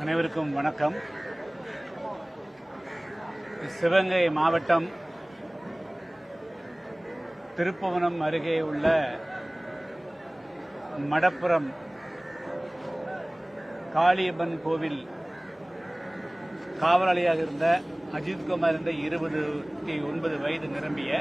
அனைவருக்கும் வணக்கம். சிவகங்கை மாவட்டம் திருப்புவனம் அருகே உள்ள மடப்புறம் காளியப்பன் கோவில் காவலாளியாக இருந்த அஜித்குமார் இருந்த இருபத்தி ஒன்பது வயது நிரம்பிய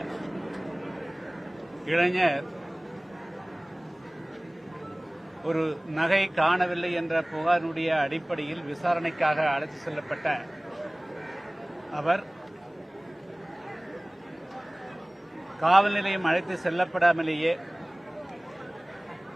இளைஞர் ஒரு நகை காணவில்லை என்ற புகாரினுடைய அடிப்படையில் விசாரணைக்காக அழைத்து செல்லப்பட்ட அவர் காவல் நிலையம் அழைத்து செல்லப்படாமலேயே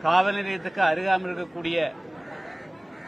காவல் நிலையத்துக்கு அருகாமல் இருக்கக்கூடிய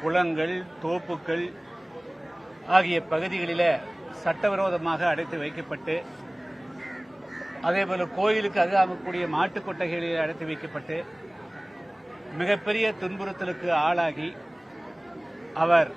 குளங்கள் தோப்புக்கள் ஆகிய பகுதிகளில் சட்டவிரோதமாக அடைத்து வைக்கப்பட்டு அதேபோல கோயிலுக்கு அருகாமக்கூடிய மாட்டுக் கொட்டகைகளில் அடைத்து வைக்கப்பட்டு மிகப்பெரிய துன்புறுத்தலுக்கு ஆளாகி அவர்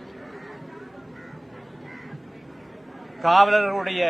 காவலர்களுடைய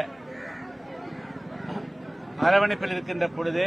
அரவணைப்பில் இருக்கின்ற பொழுது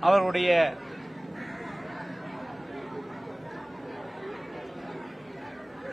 அவருடைய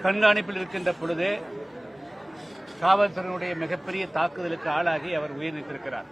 கண்காணிப்பில் இருக்கின்ற பொழுது காவல்துறையினுடைய மிகப்பெரிய தாக்குதலுக்கு ஆளாகி அவர் உயிரிழந்திருக்கிறார்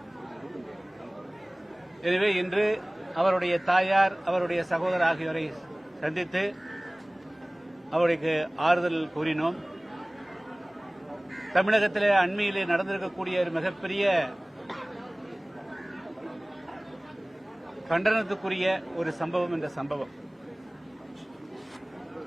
எனவே இன்று அவருடைய தாயார் அவருடைய சகோதரர் ஆகியோரை சந்தித்து அவருக்கு ஆறுதல் கூறினோம். தமிழகத்திலே அண்மையிலே நடந்திருக்கக்கூடிய ஒரு மிகப்பெரிய கண்டனத்துக்குரிய ஒரு சம்பவம் இந்த சம்பவம்.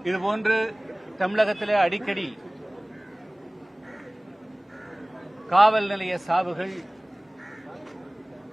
இதுபோன்று தமிழகத்திலே அடிக்கடி காவல் நிலைய சாவுகள்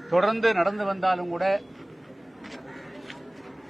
தொடர்ந்து நடந்து வந்தாலும் கூட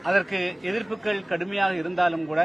அதற்கு எதிர்ப்புகள் கடுமையாக இருந்தாலும் கூட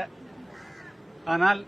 ஆனால்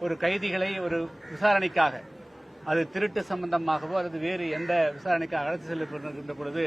ஒரு கைதிகளை ஒரு விசாரணைக்காக அது திருட்டு சம்பந்தமாகவோ அல்லது வேறு எந்த விசாரணைக்காக அழைத்து செல்லப்படுகின்ற பொழுது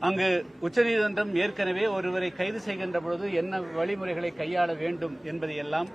அங்கு உச்சநீதிமன்றம் ஏற்கனவே ஒருவரை கைது செய்கின்ற பொழுது என்ன வழிமுறைகளை கையாள வேண்டும் என்பதையெல்லாம்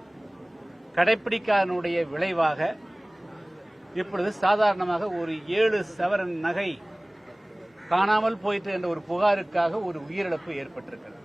கடைப்பிடிக்காதனுடைய விளைவாக இப்பொழுது சாதாரணமாக ஒரு ஏழு சவரன் நகை காணாமல் போயிட்டு என்ற ஒரு புகாருக்காக ஒரு உயிரிழப்பு ஏற்பட்டிருக்கிறது.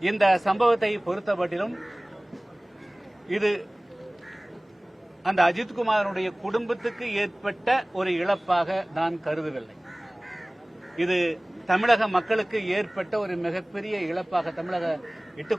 இந்த சம்பவத்தை பொறுத்தமட்டிலும் இது அந்த அஜித்குமாரனுடைய குடும்பத்துக்கு ஏற்பட்ட ஒரு இழப்பாக நான் கருதவில்லை. இது தமிழக மக்களுக்கு ஏற்பட்ட ஒரு மிகப்பெரிய இழப்பாக தமிழக எட்டு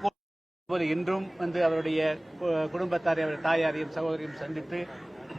கோடி இன்றும் வந்து அவருடைய கு- அவர் தாயாரையும் சகோதரியும் சந்தித்து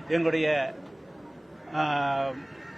எங்களுடைய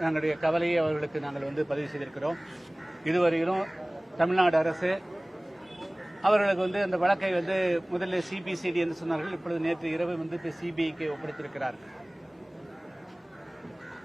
எங்களுடைய கவலையை அவர்களுக்கு நாங்கள் வந்து பதிவு செய்திருக்கிறோம். இதுவரையிலும் தமிழ்நாடு அரசு அவர்களுக்கு வந்து அந்த வழக்கை வந்து முதல்ல சிபிசிடி என்று சொன்னார்கள். இப்பொழுது நேற்று இரவு வந்து சிபிஐக்கு ஒப்படைத்திருக்கிறார்கள்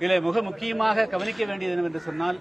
இதில் மிக முக்கியமாக கவனிக்க வேண்டியது என்னவென்று சொன்னால்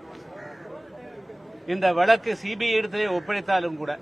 இந்த வழக்கு சிபிஐ இடத்திலே ஒப்படைத்தாலும் கூட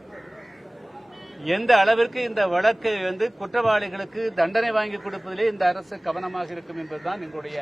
எந்த அளவிற்கு இந்த வழக்கு வந்து குற்றவாளிகளுக்கு தண்டனை வாங்கி கொடுப்பதிலே இந்த அரசு கவனமாக இருக்கும் என்பதுதான் எங்களுடைய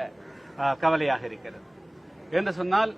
கவலையாக இருக்கிறது. என்று சொன்னால்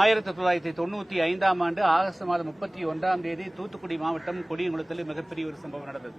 ஆயிரத்தி தொள்ளாயிரத்தி தொண்ணூத்தி ஐந்தாம் ஆண்டு ஆகஸ்ட் மாதம் முப்பத்தி ஒன்றாம் தேதி தூத்துக்குடி மாவட்டம் கொடியங்குளத்தில் மிகப்பெரிய ஒரு சம்பவம் நடந்தது.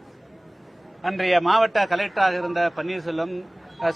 அன்றைய மாவட்ட கலெக்டராக இருந்த பன்னீர்செல்வம்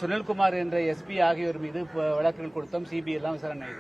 சுனில்குமார் என்ற எஸ்பி ஆகியோர் மீது வழக்குகள் கொடுத்தோம் சிபிஐ எல்லாம் விசாரணை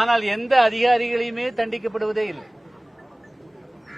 ஆனால் எந்த அதிகாரிகளையுமே தண்டிக்கப்படுவதே இல்லை.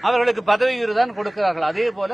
அவர்களுக்கு பதவி தான் கொடுக்கிறார்கள். அதே போல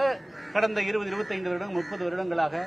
கடந்த இருபது இருபத்தைந்து வருடம் முப்பது வருடங்களாக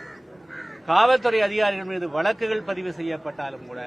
காவல்துறை அதிகாரிகள் மீது வழக்குகள் பதிவு செய்யப்பட்டாலும் கூட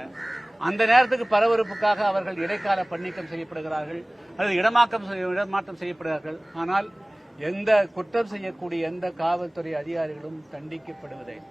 அந்த நேரத்துக்கு பரபரப்புக்காக அவர்கள் இடைக்கால பணிக்கம் செய்யப்படுகிறார்கள் அல்லது இடமாக்கம் செய்ய- இடமாற்றம் செய்யப்படுகிறார்கள். ஆனால் எந்த குற்றம் செய்யக்கூடிய எந்த காவல்துறை அதிகாரிகளும் தண்டிக்கப்படுவதை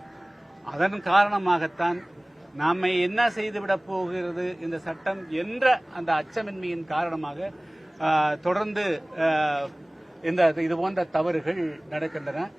அதன் காரணமாகத்தான் நாம என்ன செய்துவிடப் போகிறது இந்த சட்டம் என்ற அந்த அச்சமின்மையின் காரணமாக தொடர்ந்து இந்த இது போன்ற தவறுகள் நடக்கின்றன.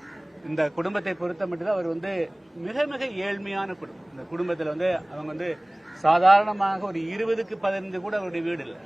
இந்த குடும்பத்தை பொறுத்த மட்டும்தான் அவர் வந்து மிக மிக ஏழ்மையான குடும்பம். இந்த குடும்பத்தில் வந்து அவங்க வந்து சாதாரணமாக ஒரு இருபதுக்கு பதினைந்து கூட அவருடைய வீடு இல்லை.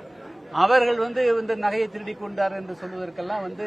அவர்கள் வந்து இந்த நகையை திருடி கொண்டார் என்று சொல்வதற்கெல்லாம் வந்து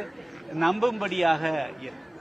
நம்பும்படியாக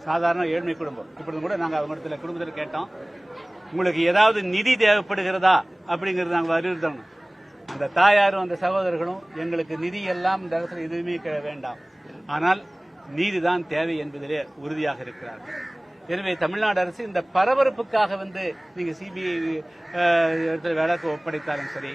சாதாரண ஏழ்மை குடும்பம். இப்படி கூட நாங்கள் அவங்க இடத்துல குடும்பத்தில் கேட்டோம். உங்களுக்கு ஏதாவது நிதி தேவைப்படுகிறதா? அப்படிங்கிறது நாங்கள் வலியுறுத்தணும் அந்த தாயாரும் அந்த சகோதரர்களும் எங்களுக்கு நிதி எல்லாம் இந்த இடத்துல எதுவுமே வேண்டாம். ஆனால் நீதிதான் தேவை என்பதிலே உறுதியாக இருக்கிறார்கள். எனவே தமிழ்நாடு அரசு இந்த பரபரப்புக்காக வந்து நீங்க சிபிஐ இடத்துல வழக்கு ஒப்படைத்தாலும் சரி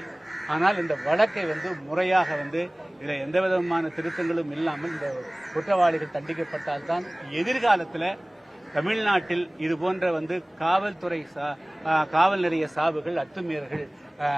ஆனால் இந்த வழக்கை வந்து முறையாக வந்து இதில் எந்த விதமான திருத்தங்களும் இல்லாமல் இந்த குற்றவாளிகள் தண்டிக்கப்பட்டால்தான் எதிர்காலத்தில் தமிழ்நாட்டில் இது போன்ற வந்து காவல்துறை சா- காவல் நிறைய சாவுகள் அத்துமீறல்கள்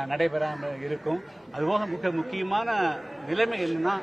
நடைபெறாமல் இருக்கும். அதுபோக மிக முக்கியமான நிலைமை என்னன்னா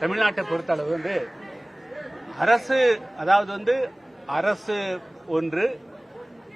தமிழ்நாட்டை பொறுத்தளவு வந்து அரசு அதாவது வந்து அரசு ஒன்று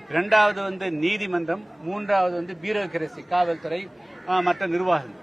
இரண்டாவது வந்து நீதிமன்றம் மூன்றாவது வந்து பியூரோகிரசி காவல்துறை மற்ற நிர்வாகம்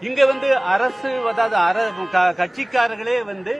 இங்க வந்து அரசு அதாவது கட்சிக்காரர்களே வந்து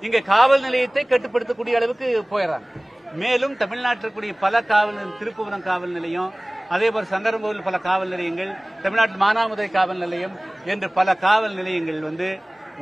இங்க காவல் நிலையத்தை கட்டுப்படுத்தக்கூடிய அளவுக்கு போயிடறாங்க மேலும் தமிழ்நாட்டில் பல காவல் திருப்புவரம் திருப்புவனம் காவல் நிலையம் அதே போல் சங்கரங்கோவில் பல காவல் நிலையங்கள் தமிழ்நாட்டு மானாமதுரை காவல் நிலையம் என்று பல காவல் நிலையங்கள் வந்து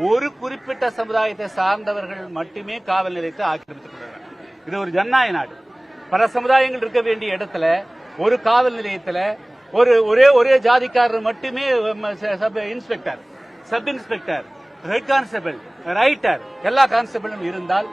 ஒரு குறிப்பிட்ட சமுதாயத்தை சார்ந்தவர்கள் மட்டுமே காவல் நிலையத்தை ஆக்கிரமித்துக் இது ஒரு ஜனநாயக நாடு. பல சமுதாயங்கள் இருக்க வேண்டிய இடத்துல ஒரு காவல் நிலையத்தில் ஒரு ஒரே ஒரே ஜாதிக்காரர் மட்டுமே sub inspector sub inspector head constable writer எல்லா கான்ஸ்டபிளும் இருந்தால்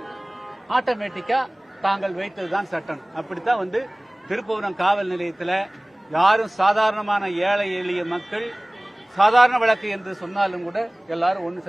ஆட்டோமேட்டிக்கா தாங்கள் வைத்ததுதான் சட்டம். அப்படித்தான் வந்து திருப்பூரம் காவல் நிலையத்தில் யாரும் சாதாரணமான ஏழை எளிய மக்கள் சாதாரண வழக்கு என்று சொன்னாலும் கூட எல்லாரும் ஒன்று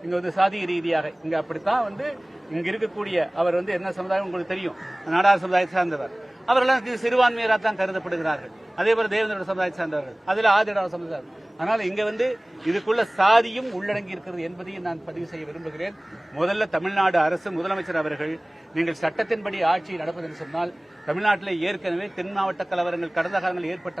இங்க வந்து சாதிய ரீதியாக இங்க அப்படித்தான் வந்து இங்க இருக்கக்கூடிய அவர் வந்து என்ன சமுதாயம் உங்களுக்கு தெரியும்? நாடார் சமுதாயத்தை சார்ந்தவர். அவரெல்லாம் சிறுபான்மையராக தான் கருதப்படுகிறார்கள். அதே போல தேவேந்திர சமுதாயத்தை சார்ந்தவர்கள். அதுல ஆதிராவ சமுதாயம். அதனால இங்க வந்து இதுக்குள்ள சாதியும் உள்ளடங்கி இருக்கிறது என்பதையும் நான் பதிவு செய்ய விரும்புகிறேன். முதல்ல தமிழ்நாடு அரசு முதலமைச்சர் அவர்கள் நீங்கள் சட்டத்தின்படி ஆட்சி நடப்பதென்று சொன்னால் தமிழ்நாட்டில் ஏற்கனவே தென் மாவட்ட கலவரங்கள் கடந்த காலங்கள் ஏற்பட்ட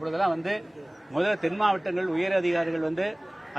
பொழுதெல்லாம் வந்து முதல்ல தென் மாவட்டங்கள் உயர் அதிகாரிகள் வந்து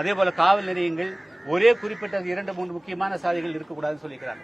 அதே போல காவல் நிலையங்கள் ஒரே குறிப்பிட்ட இரண்டு மூன்று முக்கியமான சாதிகள் இருக்கக்கூடாதுன்னு சொல்லிக்கிறாங்க.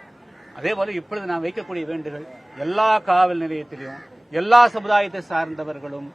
அதே போல இப்பொழுது நான் வைக்கக்கூடிய வேண்டுகள் எல்லா காவல் நிலையத்திலையும் எல்லா சமுதாயத்தை சார்ந்தவர்களும்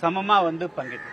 சமமா வந்து பங்கேற்று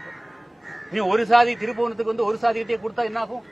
நீ ஒரு சாதி திருப்புவனத்துக்கு வந்து ஒரு சாதிகிட்டே கொடுத்தா என்ன ஆகும்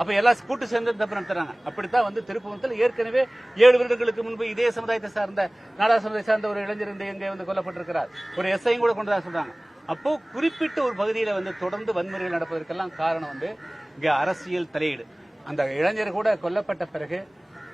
அப்ப எல்லாம் கூட்டு சேர்ந்து தப்பு நடத்துறாங்க அப்படித்தான் வந்து திருப்புவனத்தில் ஏற்கனவே ஏழு வருடங்களுக்கு முன்பு இதே சமுதாயத்தை சார்ந்த நாடா சமுதாயத்தை சார்ந்த ஒரு இளைஞர் இந்த எங்கே வந்து கொல்லப்பட்டிருக்கிறார். ஒரு எஸ்ஐயும் கூட கொண்டு தான் சொல்றாங்க. அப்போ குறிப்பிட்ட ஒரு பகுதியில வந்து தொடர்ந்து வன்முறைகள் நடப்பதற்கெல்லாம் காரணம் வந்து இங்க அரசியல் தலையீடு. அந்த இளைஞர் கூட கொல்லப்பட்ட பிறகு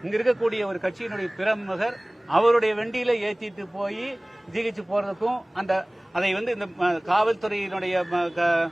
இங்க இருக்கக்கூடிய ஒரு கட்சியினுடைய பிரமுகர் அவருடைய வண்டியில ஏத்திட்டு போய் ஜிஹெச் போறதுக்கும் அந்த அதை வந்து இந்த காவல்துறையினுடைய ம, க-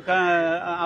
க-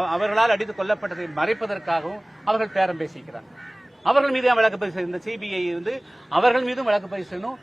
அவர்களால் அடித்து கொல்லப்பட்டதை மறைப்பதற்காகவும் அவர்கள் பேரம் பேசிக்கிறாங்க அவர்கள் மீது வழக்கு பதிவு செய்யணும்? இந்த சிபிஐ வந்து அவர்கள் மீதும் வழக்கு பதிவு செய்யணும்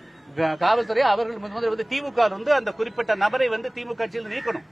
காவல்துறை அவர்கள் முதல் வந்து திமுக வந்து அந்த குறிப்பிட்ட நபரை வந்து திமுக கட்சியில் நீக்கணும்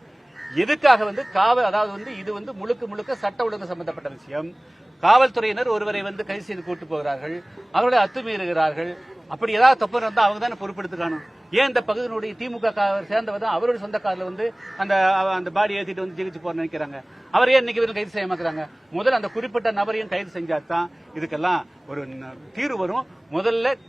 எதுக்காக வந்து காவல் அதாவது வந்து இது வந்து முழுக்க முழுக்க சட்ட ஒழுங்கு சம்பந்தப்பட்ட விஷயம். காவல்துறையினர் ஒருவரை வந்து கைது செய்து கூட்டு போகிறார்கள். அவர்களை அத்துமீறுகிறார்கள். அப்படி ஏதாவது தப்பு இருந்தா அவங்க தானே பொறுப்பெடுத்துக்கணும் ஏன் இந்த பகுதியினுடைய திமுக கா- சேர்ந்தவர் தான்? அவருடைய சொந்த காரில் வந்து அந்த அந்த பாடி ஏத்திட்டு வந்து ஜெயிச்சு போற நினைக்கிறாங்க. அவர் ஏன் இன்னைக்கு வரைக்கும் கைது செய்ய மாட்டாங்க முதல்ல அந்த குறிப்பிட்ட நபரையும் கைது செஞ்சாதான் இதுக்கெல்லாம் ஒரு தீர்வு வரும். முதல்ல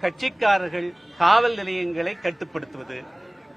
கட்சிக்காரர்கள் காவல் நிலையங்களை கட்டுப்படுத்துவது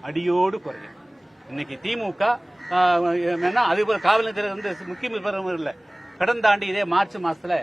அடியோடு குறையும். இன்னைக்கு திமுக அதே போல காவல் நிலையத்தில் வந்து முக்கிய பிரமுகர் இல்லை. கடந்த ஆண்டு இதே மார்ச் மாசத்துல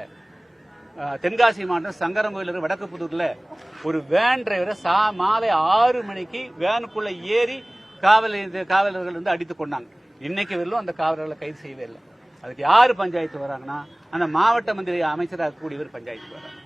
தென்காசி மாவட்டம் சங்கரங்கோயில் வடக்கு புதூர்ல ஒரு வேன் டிரைவரை சா மாலை ஆறு மணிக்கு வேனுக்குள்ள ஏறி காவல் காவலர்கள் வந்து அடித்து கொண்டாங்க. இன்னைக்கு வரலும் அந்த காவலர்களை கைது செய்யவே இல்லை. அதுக்கு யாரு பஞ்சாயத்து வராங்கன்னா அந்த மாவட்ட மந்திரி அமைச்சராக இருக்கக்கூடியவர் பஞ்சாயத்து வராங்க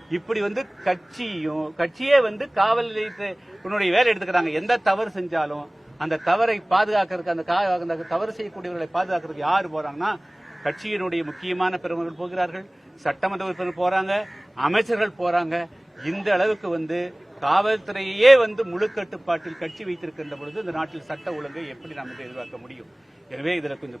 இப்படி வந்து கட்சியும் கட்சியே வந்து காவல் நிலையத்தை உன்னுடைய வேலை எடுத்துக்கிறாங்க. எந்த தவறு செஞ்சாலும் அந்த தவறை பாதுகாக்கிறதுக்கு அந்த கா- தவறு செய்யக்கூடியவர்களை பாதுகாக்கிறதுக்கு யார் போறாங்கன்னா கட்சியினுடைய முக்கியமான பெருமர்கள் போகிறார்கள் சட்டமன்ற உறுப்பினர் போறாங்க அமைச்சர்கள் போறாங்க. இந்த அளவுக்கு வந்து காவல்துறையே வந்து முழு கட்டுப்பாட்டில் கட்சி வைத்திருக்கின்ற பொழுது இந்த நாட்டில் சட்ட ஒழுங்கை எப்படி நாம் எதிர்பார்க்க முடியும்? எனவே இதுல கொஞ்சம்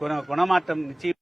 குண- குணமாற்றம் நிச்சயம்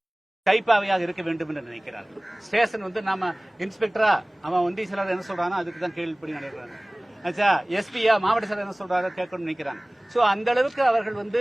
கைப்பாவையாக இருக்க வேண்டும் என்று நினைக்கிறார்கள். ஸ்டேஷன் வந்து நாம இன்ஸ்பெக்டரா? அவன் ஒன்றிய சிலர் என்ன சொல்றானோ அதுக்கு தான் கேள்விப்படி நடைபெறாங்க ஆச்சா எஸ்பியா மாவட்ட செயலர் என்ன சொல்றாரு கேட்கணும்னு நினைக்கிறாங்க. சோ அந்த அளவுக்கு அவர்கள் வந்து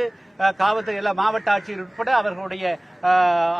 காவல்துறை எல்லா மாவட்ட ஆட்சியர் உட்பட அவர்களுடைய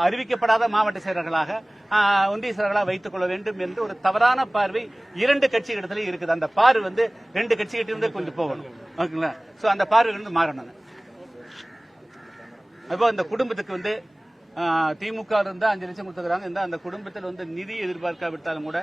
அறிவிக்கப்படாத மாவட்ட செயலர்களாக அஹ், ஒன்றிய செயலர்களாக வைத்துக் கொள்ள வேண்டும் என்று ஒரு தவறான பார்வை இரண்டு கட்சிகளிடத்திலே இருக்குது. அந்த பார்வை வந்து ரெண்டு கட்சிகிட்ட இருந்து கொஞ்சம் போகணும். ஓகேங்களா? சோ அந்த பார்வை வந்து மாறணும். அப்போ இந்த குடும்பத்துக்கு வந்து திமுக இருந்தா அஞ்சு லட்சம் கொடுத்துக்கிறாங்க. இந்த அந்த குடும்பத்தில் வந்து நிதி எதிர்பார்க்காவிட்டாலும் கூட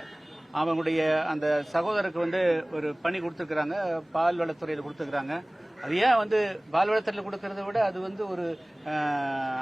அவங்களுடைய அந்த சகோதரருக்கு வந்து ஒரு பணி கொடுத்துருக்குறாங்க பால் வளத்துறையில் கொடுத்துருக்குறாங்க. அது ஏன் வந்து பால் வளத்துறையில் கொடுக்கறத விட அது வந்து ஒரு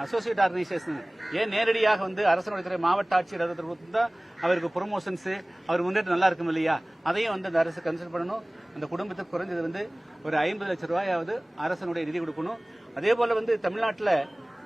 அசோசியேட் ஆர்கனைசேஷன் ஏன் நேரடியாக வந்து அரசனுடைய துறை மாவட்ட ஆட்சியர் அதில் கொடுத்தா அவருக்கு ப்ரொமோஷன்ஸ் அவர் முன்னேற்றம் நல்லா இருக்கும் இல்லையா? அதையும் வந்து அந்த அரசு கன்சிடர் பண்ணணும். அந்த குடும்பத்துக்கு குறைஞ்சது வந்து ஒரு ஐம்பது லட்சம் ரூபாயாவது அரசனுடைய நிதி கொடுக்கணும். அதே போல வந்து தமிழ்நாட்டில்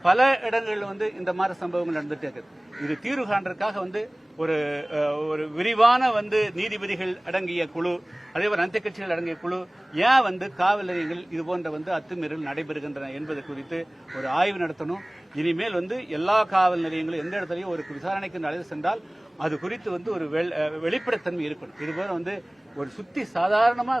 பல இடங்களில் வந்து இந்த மாதிரி சம்பவங்கள் நடந்துட்டு இருக்குது இது தீர்வு காண்றதுக்காக வந்து ஒரு ஒரு விரிவான வந்து நீதிபதிகள் அடங்கிய குழு அதே போல அனைத்து கட்சிகள் அடங்கிய குழு ஏன் வந்து காவல் நிலையங்கள் இது போன்ற வந்து அத்துமீறல் நடைபெறுகின்றன என்பது குறித்து ஒரு ஆய்வு நடத்தணும். இனிமேல் வந்து எல்லா காவல் நிலையங்களும் எந்த இடத்துலையும் ஒரு விசாரணைக்கு அழைத்து சென்றால் அது குறித்து வந்து ஒரு வெள்- வெளிப்படைத்தன்மை இருக்கணும். இதுபோல வந்து ஒரு சுத்தி சாதாரணமாக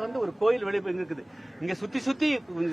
வந்து ஒரு கோயில் வெளிப்பு இருக்குது. இங்க சுத்தி சுத்தி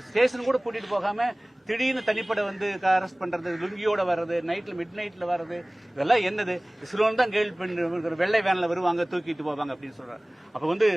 ஸ்டேஷன் கூட கூட்டிட்டு போகாம திடீர்னு தனிப்பட வந்து அரெஸ்ட் பண்றது லுங்கியோட வர்றது நைட்ல மிட் நைட்ல வர்றது இதெல்லாம் என்னது? சிலோன் தான் கேள்வி பண்ணி ஒரு வெள்ளை வேனில் வருவாங்க தூக்கிட்டு போவாங்க அப்படின்னு சொல்றாரு. அப்ப வந்து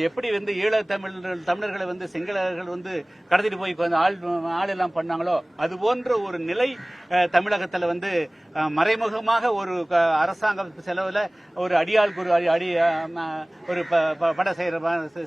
எப்படி வந்து ஈழ தமிழர்கள் தமிழர்களை வந்து சிங்களர்கள் வந்து கடத்திட்டு போய் ஆள் ஆள் எல்லாம் பண்ணாங்களோ அது போன்ற ஒரு நிலை தமிழகத்தில் தமிழகத்துல வந்து மறைமுகமாக ஒரு க- அரசாங்க செலவுல ஒரு அடியாளுக்கு ஒரு அடி அடி ஒரு ப- ப- பட செய்யற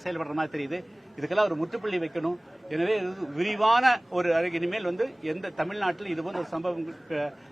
செயல்படுற மாதிரி தெரியுது. இதுக்கெல்லாம் ஒரு முற்றுப்புள்ளி வைக்கணும். எனவே விரிவான ஒரு இனிமேல் வந்து எந்த தமிழ்நாட்டில் இது போன்ற ஒரு சம்பவம்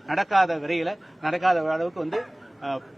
நடக்காத விரையில நடக்காத அளவுக்கு வந்து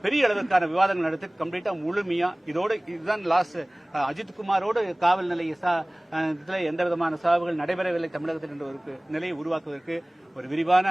பெரிய அளவிற்கான விவாதங்கள் நடத்தி கம்ப்ளீட்டா முழுமையா இதோடு இதுதான் லாஸ்ட் அஜித் குமாரோடு காவல் நிலைய சா- எந்த விதமான சாவுகள் நடைபெறவில்லை தமிழகத்தில் என்ற ஒரு நிலையை உருவாக்குவதற்கு ஒரு விரிவான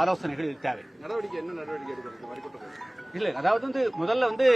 ஆலோசனைகள் தேவை. நடவடிக்கை என்ன நடவடிக்கை எடுக்கிறது? வரி குற்றங்கள் இல்ல அதாவது வந்து முதல்ல வந்து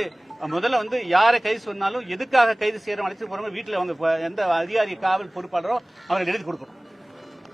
முதல்ல வந்து யாரை கைது சொன்னாலும் எதுக்காக கைது செய்யறோம் அழைச்சிட்டு போறோம் வீட்டுல அவங்க எந்த அதிகாரி காவல் பொறுப்பாளரோ அவர்கள் எழுதி கொடுக்கணும்.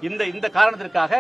இந்த இந்த காரணத்திற்காக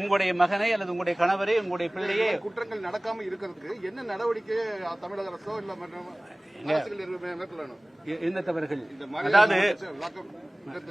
உங்களுடைய மகனை அல்லது உங்களுடைய கணவரை உங்களுடைய பிள்ளையை குற்றங்கள் நடக்காம இருக்கிறதுக்கு என்ன நடவடிக்கை தமிழக அரசோ இல்ல மேற்கொள்ளணும்? எந்த தவறுகள். அதாவது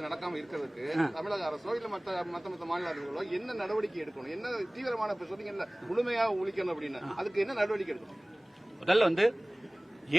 நடக்காம இருக்கிறதுக்கு தமிழக அரசோ இல்ல மற்ற மத்த மத்த மாநில அரசுகளோ என்ன நடவடிக்கை எடுக்கணும்? என்ன தீவிரமான இப்ப சொன்னீங்கல்ல முழுமையா ஒழிக்கணும் அப்படின்னு அதுக்கு என்ன நடவடிக்கை எடுக்கணும்? முதல்ல வந்து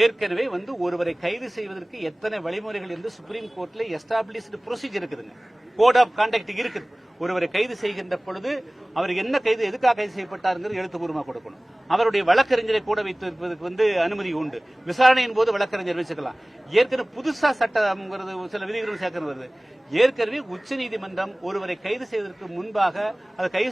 ஏற்கனவே வந்து ஒருவரை கைது செய்வதற்கு எத்தனை வழிமுறைகள் என்று சுப்ரீம் கோர்ட்ல எஸ்டாப்ளிஷ்டு ப்ரொசீஜர் இருக்குதுங்க. கோட் ஆஃப் கான்டாக்ட் இருக்குது. ஒருவரை கைது செய்கின்ற பொழுது அவர் என்ன கைது எதுக்காக கைது செய்யப்பட்டாருங்கிறது எழுத்துப்பூர்வமாக கொடுக்கணும். அவருடைய வழக்கறிஞரை கூட வைத்திருப்பதற்கு வந்து அனுமதி உண்டு. விசாரணையின் போது வழக்கறிஞர் வச்சுக்கலாம் ஏற்கனவே புதுசா சட்டம்ங்கிறது சில விதிகளும் சேர்க்கிறது ஏற்கனவே உச்சநீதிமன்றம் ஒருவரை கைது செய்வதற்கு முன்பாக அதை கைது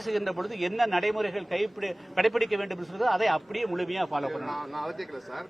செய்கின்ற பொழுது என்ன நடைமுறைகள் கைப்பிடி- கடைபிடிக்க வேண்டும் என்று சொல்றது அதை அப்படியே முழுமையா ஃபாலோ பண்ணணும். நான் அதை கேட்கல சார்.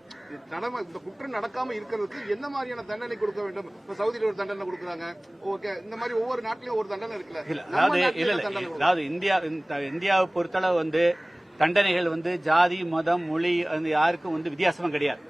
நடம இந்த குற்றம் நடக்காம இருக்கிறதுக்கு என்ன மாதிரியான தண்டனை கொடுக்க வேண்டும்? இப்ப சவுதியில ஒரு தண்டனை கொடுக்குறாங்க. ஓகே இந்த மாதிரி ஒவ்வொரு நாட்டிலயும் ஒரு தண்டனை இருக்குல்ல. அதாவது இல்ல? அதாவது இந்தியா இந்த இந்தியாவை பொறுத்தளவு வந்து தண்டனைகள் வந்து ஜாதி மதம் மொழி யாருக்கும் வந்து வித்தியாசமும் கிடையாது.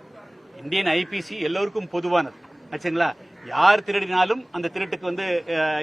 இந்தியன் ஐபிசி எல்லோருக்கும் பொதுவானது. ஆச்சுங்களா? யார் திருடினாலும் அந்த திருட்டுக்கு வந்து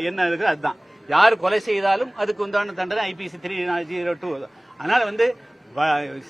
என்ன இருக்குது அதுதான். யார் கொலை செய்தாலும் அதுக்கு உண்டான தண்டனை ஐபிசி த்ரீ ஜீரோ டூ அதனால வந்து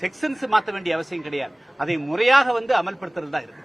செக்ஷன்ஸ் மாற்ற வேண்டிய அவசியம் கிடையாது. அதை முறையாக வந்து அமல்படுத்துறது தான் இருக்கு.